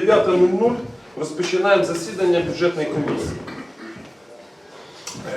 9.00 розпочинаємо засідання бюджетної комісії.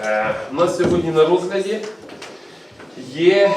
Е, У нас сьогодні на розгляді є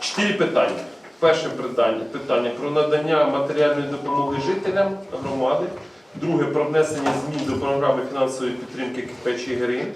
чотири питання. Перше питання, питання про надання матеріальної допомоги жителям громади. Друге про внесення змін до програми фінансової підтримки КП Чигирин.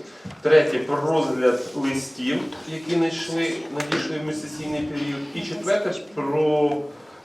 Третє про розгляд листів, які надійшли в міжсесійний період. І четверте про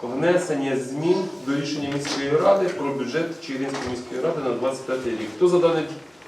внесення змін до рішення міської ради про бюджет Чигиринської міської ради на 25 рік. Хто за даний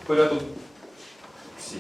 порядок? Всі.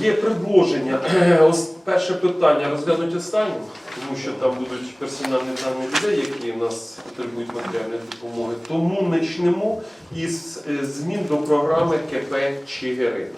Є предложення. Перше питання розглянуть останнім, тому що там будуть персональні дані людей, які в нас потребують матеріальної допомоги. Тому почнемо із е, змін до програми КП Чигирин.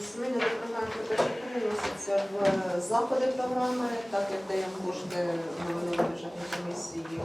Зміни до програми КПЧ переносяться в заходи програми, так як даємо кошти на минулій бюджетній комісії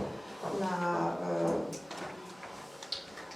на е,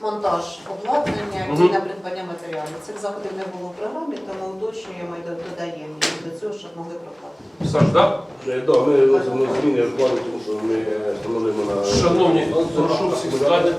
монтаж обладнання і Мгм. на придбання матеріалів. Цих заходів не було в програмі, тому уточнюємо і до- додаємо їх до цього, щоб могли проплатити. Саш, так? Е, Да, ми вносимо зміни в плані, тому що ми е, встановлюємо на... Шановні, прошу всіх питання.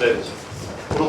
Дев'ять. Про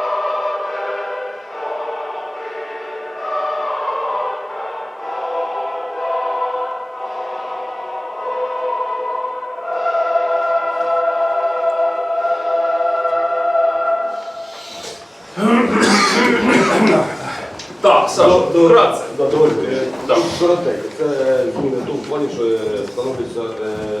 Так, Саша, вкратце. Да, Коротенько. Це зміни в тому плані, що е, встановлюються е,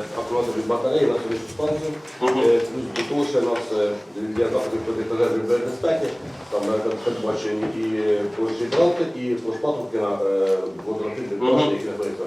батареї на. Мгм. Е, Плюс до того, що у нас е, для заходів протипожежної безпеки, там е, передбачені і площі гранти, і площпатрубки на е, водорозити, Мгм. які знаходяться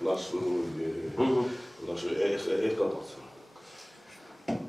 в наш, ну, е, Мгм. нашу е- е- експлуатацію.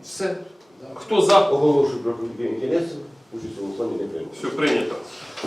Все. Хто за? Оголошую про інтерес, участь у голосуванні не прийму. Все прийнято.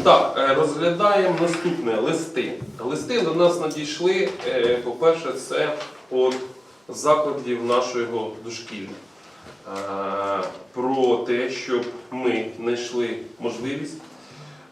Так, е, розглядаємо наступне листи. Листи до нас надійшли. е, По-перше, це від закладів нашого дошкілля. Е, Про те, щоб ми знайшли можливість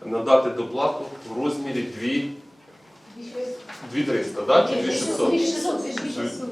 надати доплату в розмірі 2 2300, да? чи 2600? 1300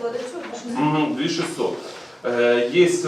було до цього. Мгм, 2600. Е, Є лист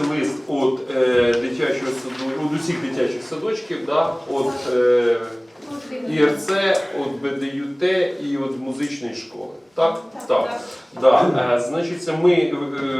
від е, дитячого саду, від усіх дитячих садочків, да, від е, ІРЦ, від БДЮТ і від музичної школи. Так? Так. Так. Да. Е, Значить, ми е,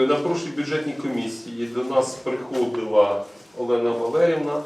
на прошлій бюджетній комісії до нас приходила Олена Валерівна,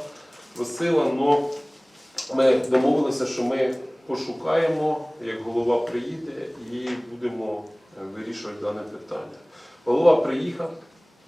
просила, але ми домовилися, що ми пошукаємо, як голова приїде, і будемо е, вирішувати дане питання. Голова приїхав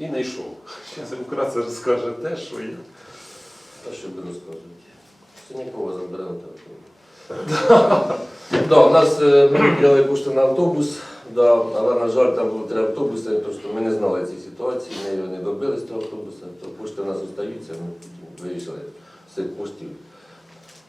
і знайшов. Зараз вкратце розкаже те, що є. Та що ви розказуєте? Синякова заберемо телефон. Да, у нас е, ми виділяли кошти на автобус, да, але, на жаль, там було три автобуси, тому що ми не знали цієї ситуації, ми його не добились того автобуса, то кошти у нас залишаються, ми потім вирішили з цих коштів.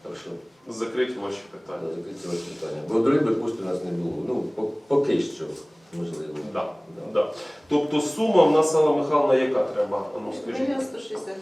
Так що Закрити ваші питання. да, закриті ваші питання. Бо других би коштів у нас не було. Ну, поки що, можливо. Да, Да. да. Тобто сума в нас, Алла Михайловна, яка треба? Ну, скажіть. Мільйон 163.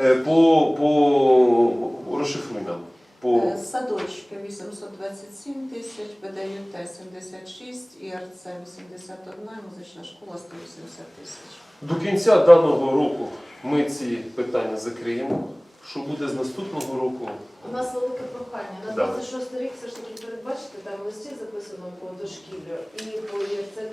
Е, По, по розшифруй нам. По... Е, Садочки 827 тисяч, БДЮТ 76, ІРЦ 81, музична школа 180 тисяч. До кінця даного року ми ці питання закриємо. Що буде з наступного року? У нас велике прохання. На Да. 26 рік все ж таки передбачити, там в листі записано по дошкіллю і по ЄРЦ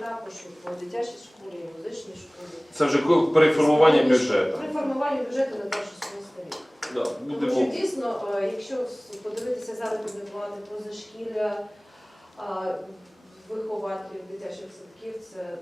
також по дитячій школі, і музичній школі. Це вже ко- при формуванні бюджету. При формуванні бюджету на 26 рік. Да, Тому будемо. що дійсно, е, якщо с- подивитися заробітні плати позашкілля а, вихователів дитячих садків, це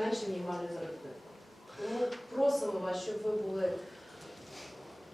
менше мінімальної заробітної плати. Тому просимо вас, щоб ви були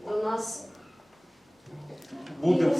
до нас Будемо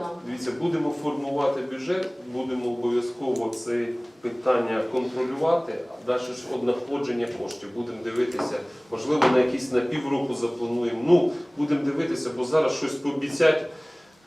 нам. Дивіться, будемо формувати бюджет, будемо обов'язково це питання контролювати, а далі ж однаходження коштів. Будемо дивитися, можливо, на якісь на півроку заплануємо. Ну, будемо дивитися, бо зараз щось пообіцять,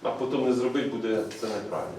а потім не зробити буде це неправильно.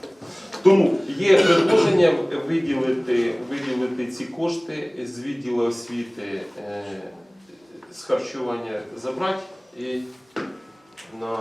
Тому є предложення виділити, виділити ці кошти з відділу освіти е, з харчування забрати і на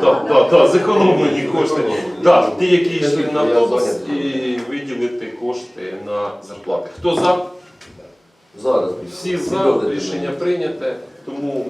Так, так, так, зекономлені кошти. Так, ті, які йшли на автобус, і виділити кошти на зарплати. Хто за? Зараз. Всі за, рішення прийняте. Тому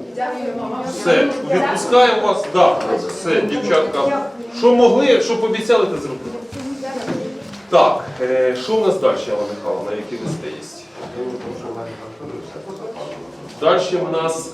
все, відпускаємо вас. Так, все, дівчатка. Що могли, що пообіцяли, те зробили. Так, е, що в нас далі, Алла Михайловна, які листи є? Далі в нас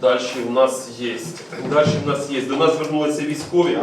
Далі в нас есть, дальше в нас есть, До нас вернулися військові.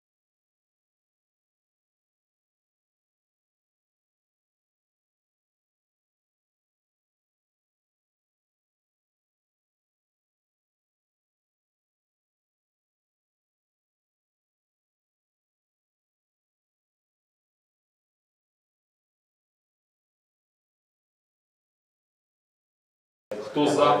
Хто за?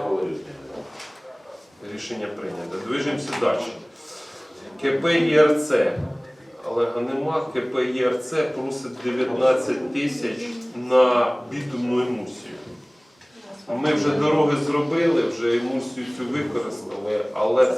Рішення прийнято. Движемося далі. КП ЄРЦ. Олега нема. КП ЄРЦ просить 19 тисяч на бітумну емульсію. Ми вже дороги зробили, вже емульсію цю використали, але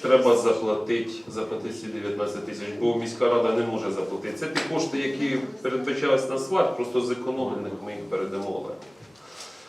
треба заплатити, заплатити ці 19 тисяч, бо міська рада не може заплатити. Це ті кошти, які передбачались на асфальт, просто зекономлених ми їх передамо.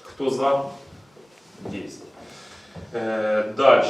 Хто за? Є. Е, далі.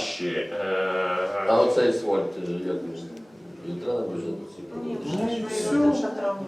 А Е, оцей асфальт, е, як він? Він треба бюджет Ні, вже ж ми на шатровні.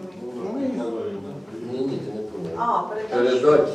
Ні, ні, ти не поняв. А, передача. Передать.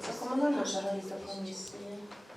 Це комунальна комісії.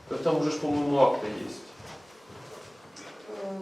та там вже ж, по-моєму, акти є. Е,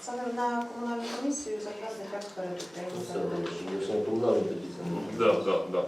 Це на комунальну комісію закази як Все, передати. Якщо не комунальний, тоді це не. Да, да, да.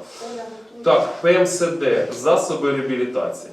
Так, ПМСД, засоби реабілітації.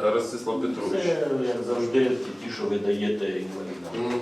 Що? Ростислав Петрович. Це, як завжди, ті, що ви даєте інвалідам.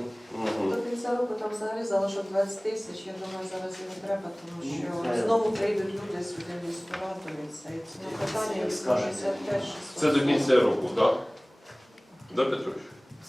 До кінця року там взагалі залишок 20 тисяч, я думаю, зараз і не треба, тому що Ну, знову прийдуть люди сюди в міську раду і це ціна питання Як скажете. 85 Це до кінця року, так? Да, Петрович?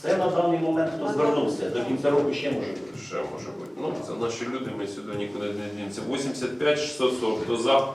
Це на даний момент хто звернувся. До кінця року ще може бути. Ще може бути. Ну, це наші люди, ми сюди нікуди не дінемося. 85 640. Хто за?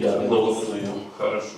Я не голосую. Хорошо.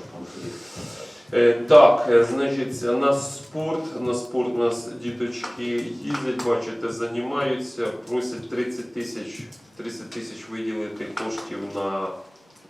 Е, Так, е, значить, на спорт, на спорт у нас діточки їздять, бачите, займаються, просять 30 тисяч 30 тисяч виділити коштів на,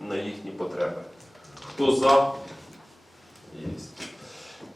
на їхні потреби. Хто за? Є.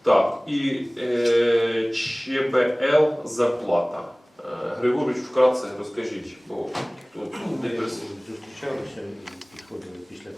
Так, і е, ЧБЛ зарплата. Е, Григорович, вкратце розкажіть, бо тут не присутні. зустрічалися і підходили після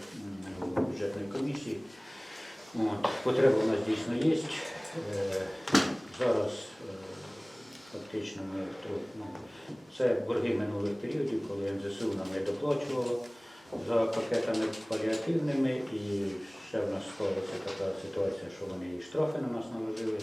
бюджетної комісії. От, Потреба у нас дійсно є. Е, Зараз е, фактично ми ну, це борги минулих періодів, коли МЗСУ нам не доплачувало за пакетами паліативними і ще в нас склалася така ситуація, що вони і штрафи на нас наложили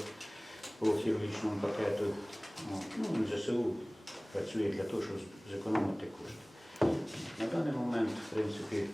по хірургічному пакету. Ну, МЗСУ працює для того, щоб зекономити кошти. На даний момент, в принципі,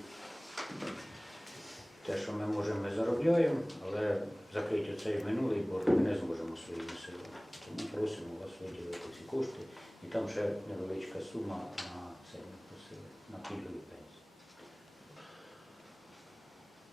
те, що ми можемо, ми заробляємо, але закрити цей минулий борг ми не зможемо своїми силами. Тому просимо вас виділити ці кошти. І там ще невеличка сума на це ми просили, на пільгові пенсії.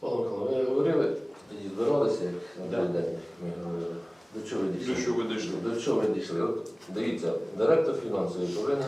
Пане Михайло, ви говорили, тоді збиралися, як на той день ми говорили. До чого ви дійшли? До чого ви дійшли? До чого ви дійшли? От дивіться, директор фінансовий повинен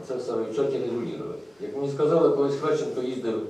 оце все вивчати і регулювати. Як мені сказали, колись Хрещенко їздив,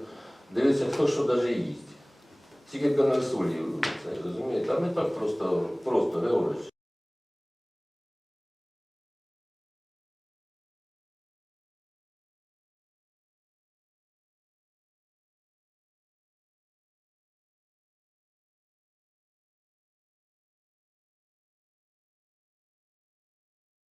дивиться, хто що навіть їсть. На це розумієте, а ми так просто, просто Георгич.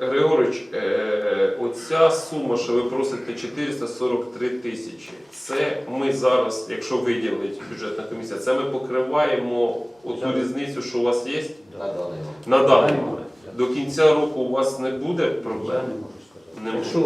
Григорич, е, оця сума, що ви просите 443 тисячі, це ми зараз, якщо виділить бюджетна комісія, це ми покриваємо Так. різницю, що у вас є. На даний момент. До кінця року у вас не буде Я проблем? не можу сказати. Не Якщо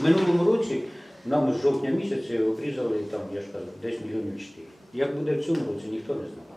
в минулому році нам з жовтня місяця обрізали там, я ж кажу, десь мільйонів чотири. Як буде в цьому році, ніхто не знає.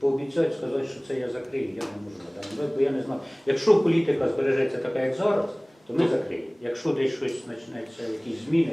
Пообіцяють сказати, що це я закрию, я не можу на даний момент, бо я не знаю. Якщо політика збережеться така, як зараз, то ми закриємо. Якщо десь щось почнеться, якісь зміни,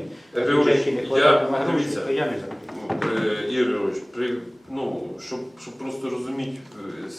не хвататиме я, грошей, дивіться, то я не закрию. Е, Ігор ну, щоб, щоб просто розуміти е,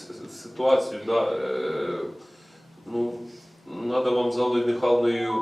ситуацію, да, е, ну, треба вам з Аллою Михайловною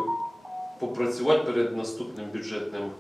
попрацювати перед наступним бюджетним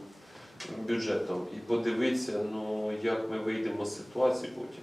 бюджетом і подивитися, ну, як ми вийдемо з ситуації потім.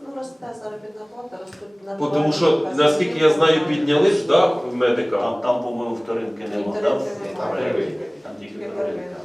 Ну, росте заробітна плата, ростуть на Тому що, наскільки я знаю, підняли ж да, в медика. Там, там по-моєму, вторинки нема, Вторинки так? нема. Там первинки, Там тільки вторинки. первинна.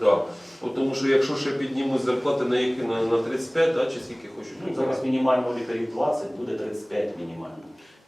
Да. Бо Тому що якщо ще піднімуть зарплати на які на, на 35, да, чи скільки хочуть. Ну, зараз мінімально у лікарів 20, буде 35 мінімально.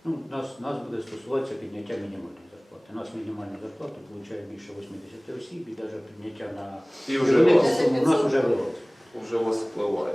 Ну, нас, нас буде стосуватися підняття мінімальної зарплати. У нас мінімальну зарплату отримує більше 80 осіб і навіть підняття на І вже у вас, у нас вже вилазить. вже у вас впливає.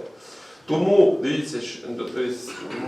Тому дивіться, ну,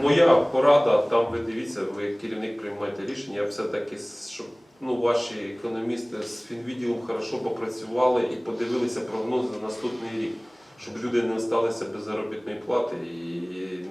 моя порада, там ви дивіться, ви керівник приймаєте рішення, я все-таки, щоб ну, ваші економісти з фінвідділом хорошо попрацювали і подивилися прогнози на наступний рік, щоб люди не залишилися без заробітної плати і,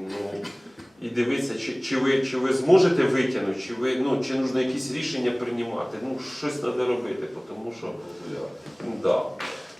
ну, і дивитися, чи, чи, ви, чи ви зможете витягнути, чи ви ну, чи нужно якісь рішення приймати. Ну, щось треба робити, тому що. Да.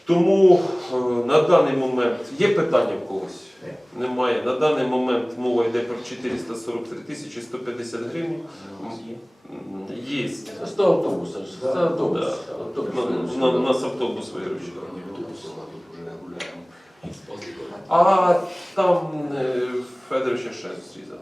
Тому е, на даний момент є питання в когось? Немає. На даний момент мова йде про 443 тисячі 150 гривень. У є. Є. Це 100 автобусів, це автобус. Автобус. На, нас автобус виручив. А там е, Федоровича ще зрізали.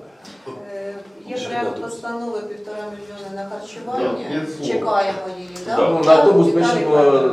Є проект постанови півтора мільйони на харчування. Чекаємо її, Да. так? Ну, на автобус ми ще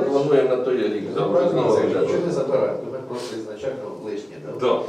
плануємо на той рік. Це нічого не забирають, ми просто ізначально дали. Да.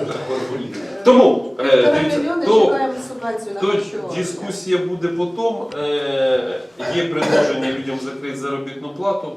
Тому е, Півтора дивіться, мільйони то чекаємо субвенцію на Тут харчування. дискусія буде потім. Е, є предложення людям закрити заробітну плату м,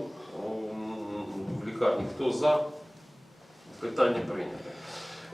в лікарні. Хто за? Питання прийнято.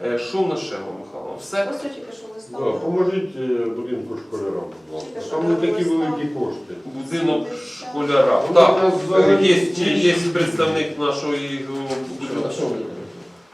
Е, що в нас ще, Михайловна? Все? Просто тільки що Да, поможіть е, будинку школярам, будь ласка. Там не такі великі кошти. Будинок школяра. Ну, Так, нас зараз є, є, є представник нашої о, будинку. що?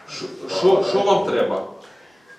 Що- Що, що вам треба?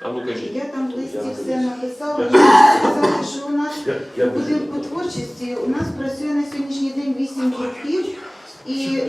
А ну кажіть. Я там в листі все написала, хочу сказати, що у нас в будинку творчості у нас працює на сьогоднішній день 8 гуртків і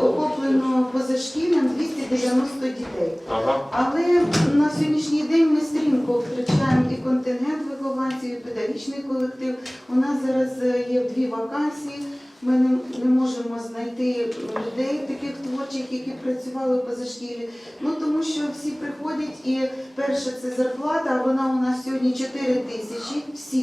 охоплено позашкільним 290 дітей. Ага. Але на сьогоднішній день ми стрімко втрачаємо і контингент вихованців, і педагогічний колектив. У нас зараз е, є дві вакансії Ми не, не можемо знайти людей таких творчих, які працювали в позашкілі. Ну тому що всі приходять і перше це зарплата, а вона у нас сьогодні 4 тисячі. Всі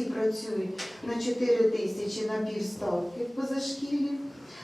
працюють на 4 тисячі на півставки в позашкілі.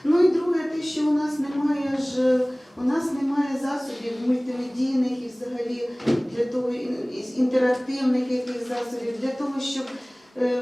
Ну і друге, те, що у нас немає ж у нас немає засобів мультимедійних і взагалі для того інтерактивних яких засобів для того, щоб е,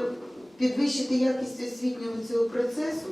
підвищити якість освітнього цього процесу.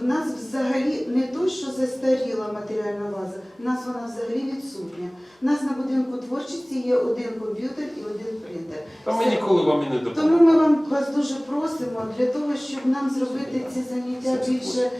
В нас взагалі не то, що застаріла матеріальна база, в нас вона взагалі відсутня. У нас на будинку творчості є один комп'ютер і один принтер. Та ми ніколи вам і не Тому ми вам вас дуже просимо для того, щоб нам зробити ці заняття більше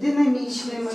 динамічними,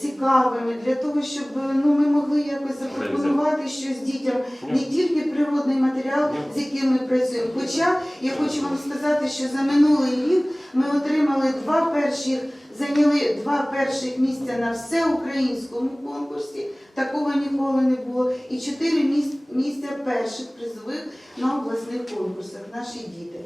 цікавими, для того, щоб е, ну, ми могли якось запропонувати щось дітям, не тільки природний матеріал, з яким ми працюємо. Хоча я хочу вам сказати, що за минулий рік ми отримали два перших, зайняли два перших місця на всеукраїнському конкурсі. Такого ніколи не було. І чотири місця перших призових на обласних конкурсах наші діти.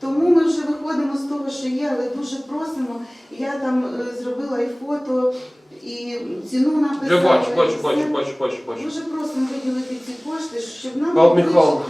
Тому ми вже виходимо з того, що є, але дуже просимо. Я там е, зробила і фото, і ціну написала. Я бачу, і бачу, все. бачу, бачу, бачу, бачу. Дуже просимо виділити ці кошти, щоб нам Павло Михайлович,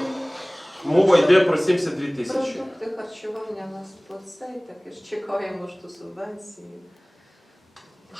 Мова йде про 72 тисячі. Продукти харчування у нас по цей таки ж чекаємо що субвенції.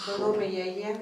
Економія є.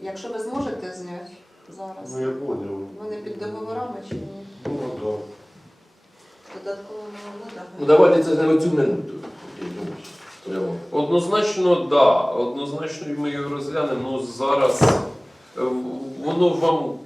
Якщо ви зможете зняти зараз, Ну я понял. вони під договорами чи ні? Ну да. Додатково Ну ну, давайте це не цю минуту. Однозначно, так. Да. Однозначно ми його розглянемо. Ну зараз е, воно вам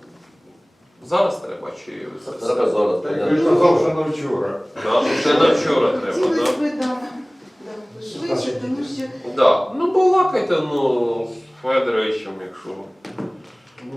зараз треба чи Треба зараз. Так я ж казав, що на вчора. Да? Ще на вчора треба, Хотілося б, да, да, швидше, тому що Да. Ну балакайте, ну, з Федоровичем, якщо.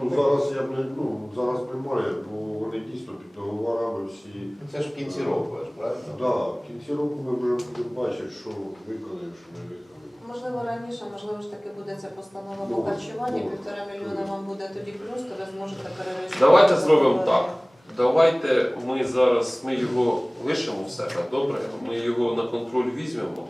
Ну зараз я б не ну зараз немає, бо вони дійсно під договорами всі. Це ж в кінці року, аж, правильно? Да, в кінці року ми вже будемо бачити, що виконали, що не виконали. можливо раніше, можливо ж таки буде ця постанова Ну, по харчуванню, ну. півтора мільйона вам буде тоді плюс, то ви зможете перереєструвати. Давайте зробимо так. Давайте ми зараз ми його лишимо в себе, добре? Ми його на контроль візьмемо.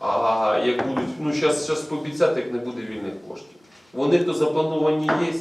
А як будуть, ну зараз зараз пообіцяти, як не буде вільних коштів. Вони то заплановані є.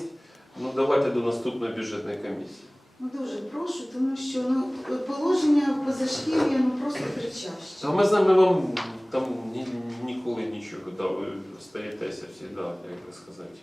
Ну давайте до наступної бюджетної комісії. ну, дуже прошу, тому що ну, положення позашкілля ну, просто кричаще. А ми з ми вам там ні, ніколи нічого да, ви стаєтеся всі, да, як би сказати.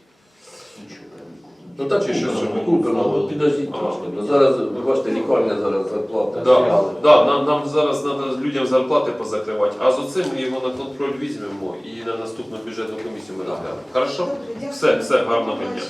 Ну так Чи чи що, що, що ми купимо, купимо? підождіть А. трошки. Ну, зараз, ви бачите, лікарня зараз зарплата. Да, серіали. да, нам, нам зараз треба людям зарплати позакривати, а з оцим ми його на контроль візьмемо і на наступну бюджетну комісію ми розглянемо. Хорошо? Добре. Все, все, гарного дня.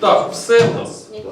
Так, все в нас. Ні,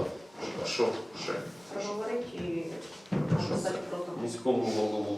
що ще? проговорить і написати протокол. Міському голову.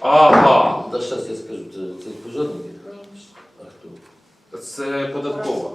Ага, Та зараз я скажу, це, це пожежники? Ні. А хто? це податкова.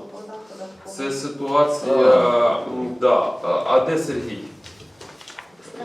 Це ситуація. м, Да. А а де Сергій?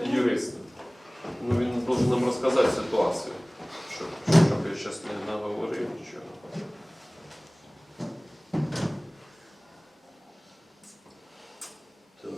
Юрист. Ну він должен нам розказати ситуацію. Щоб, щоб я зараз не наговорив нічого. Так.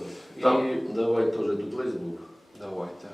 Там- І давай теж тут лист був. Давайте.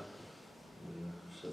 Щас.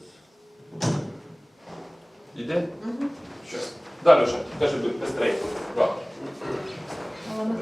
Іде? Щас. Далі вже. Кажи быстренько.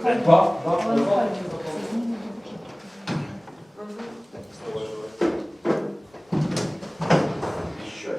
Да. Мгм. Віщай.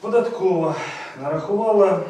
Податкова нарахувала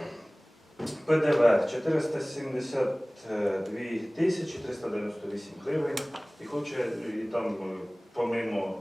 ПДВ 472 тисячі 398 гривень і хоче і там е, помимо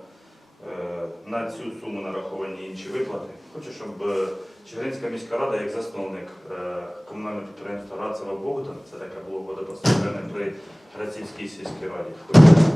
е, на цю суму нараховані інші виплати. Хоче, щоб е, Чигиринська міська рада, як засновник е, комунального підприємства Рацева Богдан, це таке було водопостачання при Грацівській сільській раді,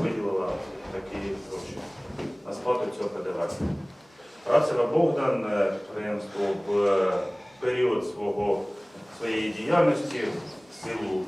виділила такі гроші на сплату цього ПДВ. Рацева Богдан, е, підприємство в період свого, своєї діяльності в силу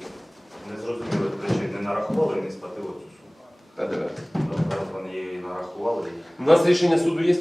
незрозумілих причин не нарахували і не сплатило цю суму. ПДВ. Зараз вони її нарахували. У нас рішення суду є?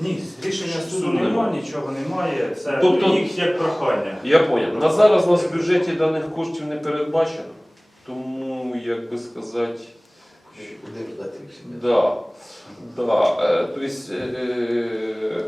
Ні, рішення суду Суду немає, нічого немає. Це Тобто- їх як прохання. Я понял. На зараз у нас в бюджеті даних коштів не передбачено. Тому, як би сказати, Куди ждати рішення? да. Да. Е, тобто, е,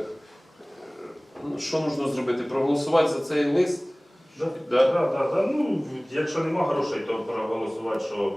Ну, Що потрібно зробити? Проголосувати за цей лист? Да, Да. да, да, да. Ну, якщо нема грошей, то проголосувати, що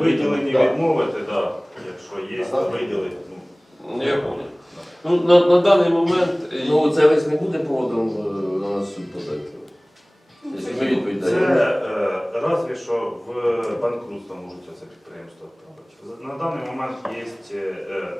виділенні да. відмовити, да. якщо є, то виділити. Ну, Я понял. Ну, на, на даний момент е, Ну, це весь не буде поводом е, на нас суд подати. Якщо ми Це відповідаємо. е, разві що в банкрутство можуть це підприємство відправити. На даний момент є е,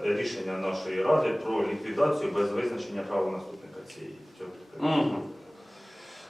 е, рішення нашої ради про ліквідацію без визначення правонаступника цієї цього підприємства. Мгм.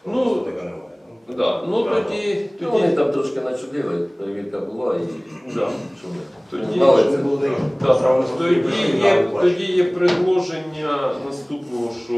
Ну, немає. Ну. да. ну Да. тоді, Ну, вони тоді, там трошки начудили, перевірка була і да. що ми Тоді- знали Це це. було дає. Да. Тоді є, тоді є предложення наступного, що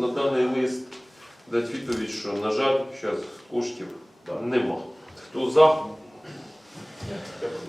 на даний лист дати відповідь, що, на жаль, зараз коштів нема. Хто за?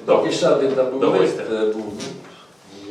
Так, і ще один там був Давайте. лист, е, був.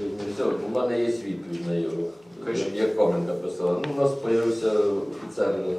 ну, не взяв, У мене є відповідь на його. Кажіть. Як Коменка писала. Ну, у нас з'явився офіцер, е,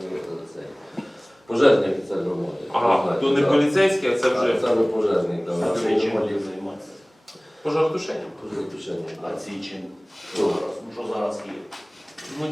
цей, пожежний офіцер громади. Ага, то не поліцейський, а це вже Це вже пожежний, там, А цей чим громаді. буде займатися? пожаротушення. Пожежотушення. А ці чим? Зараз? Ну що зараз є? Ну,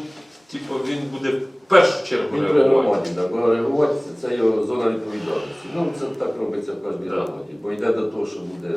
типу, він буде в першу чергу Він при реагувати. громаді, так, бо реагувати це- це його зона відповідальності. Ну, це так робиться в кожній Да. громаді, бо йде до того, що буде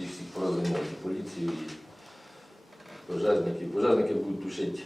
їх всіх і поліцію, і пожежників. Пожежники будуть тушити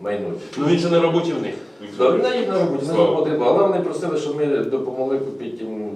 майно. Ну він же на роботі в них. Да, він на їх на роботі, не Слава. але вони просили, щоб ми допомогли купити їм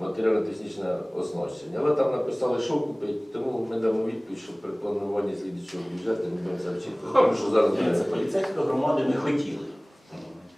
матеріально-технічне оснащення. Але там написали, що купити, тому ми дамо відповідь, що при плануванні слідчого бюджету ми будемо це вчити. Тому що зараз Дивіться, поліцейської громади ми хотіли.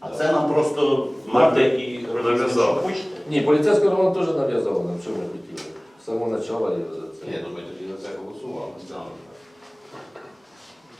А це нам просто мати і робити, що Нав'язали. хочете. Ні, поліцейську роман теж нав'язали нам, що ми хотіли. З самого початку я за це. Ні, ну ми тоді за це голосували.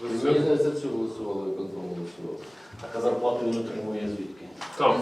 Мені здається, цю голосували, виконком голосував. Так а зарплату він отримує звідки? Там.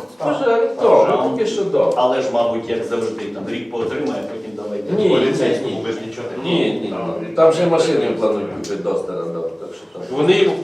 Поки що так. Але ж, мабуть, як завжди, там рік поотримає, потім давайте. Ні, Поліцейському ні, ви ж нічого не Ні, ні, ні. Там ще машини планують купити Дастера, да, так що там. Вони йому.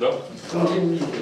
Да?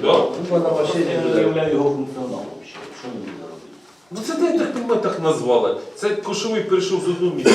Да. Ну, на машині Я не буде. уявляю його функціонал взагалі. Що він буде робити? Ну це ти так розумію, так назвали. Це кошовий перейшов з одного місця.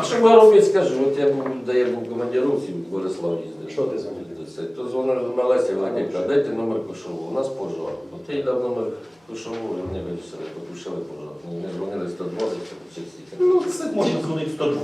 А що я робити, скажу, от я був, де я був в командировці, в Борислав їздив. Що ти дзвонив? Це, То дзвонив до Лесі Владика, дайте номер кошового, у нас пожар. От їй дав номер кошового, і вони вирішили, потушили пожар. Ну, Ми дзвонили 120, чи стільки. Ну це Можна дзвонити 102.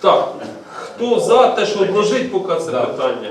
Так, хто за те, що одложить поки це Да. питання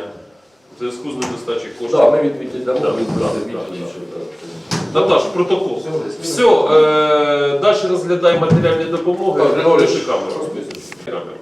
в зв'язку з недостачею коштів? Так, ми відповіді дамо, Да, він да, буде да, да. що так. Наташ, протокол. Все, е, далі розглядай матеріальні допомоги. Так, Григорій, Включи камеру. розписуйся. Камеру.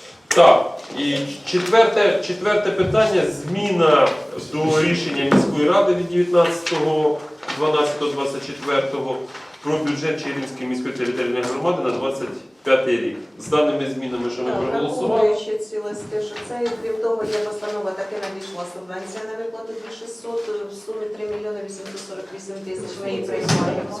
Так, і четверте, четверте питання зміна до рішення міської ради від 19.12.24 про бюджет Чернівської міської територіальної громади на 25 рік. З даними змінами, що ми Так, проголосували. Враховуючи ці листи, що це, і крім того, є постанова, таки надійшла субвенція на виплату 2600 в сумі 3 мільйони 848 тисяч. Ми її приймаємо.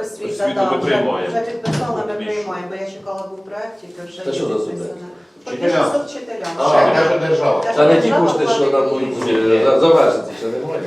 Освіта, Освіту так, ми приймаємо. вже підписали, ми приймаємо, я чекала був проект, який вже Та що за підписано. Вчителям? 500 вчителям. А, каже держава. Це не ті кошти, що нам завершиться будуть завершити, ще немає.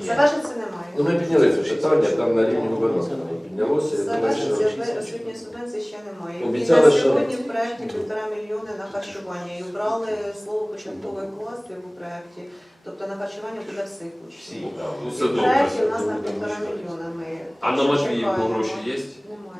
Ні, завершиться немає. Ну, ми підняли це питання, там на рівні губернатора піднялося. я думаю, що- Завершиться освітньої субвенції ще немає. Обіцяли, І на що- сьогодні в проєкті півтора мільйони на харчування. І обрали слово початковий клас у проєкті. Тобто на харчування буде всіх учнів. Ну, Все добре. проєкті у нас на півтора мільйона ми А на Матвіївку чекаємо. гроші є?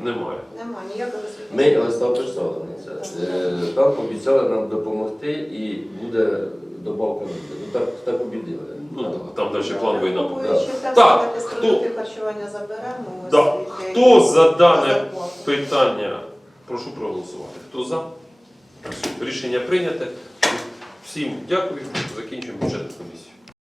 Немає. Немає. Немає ніякого Ми субвенції. листа писали на це. Е, Там обіцяли нам допомогти і буде добавка. Ну так, так обідили. Ну, там далі план війна. Так, все-таки хто- харчування заберемо. Да. Хто за дане зарплату. питання? Прошу проголосувати. Хто за? Рішення прийняте. Всім дякую. Закінчуємо бюджетну комісію.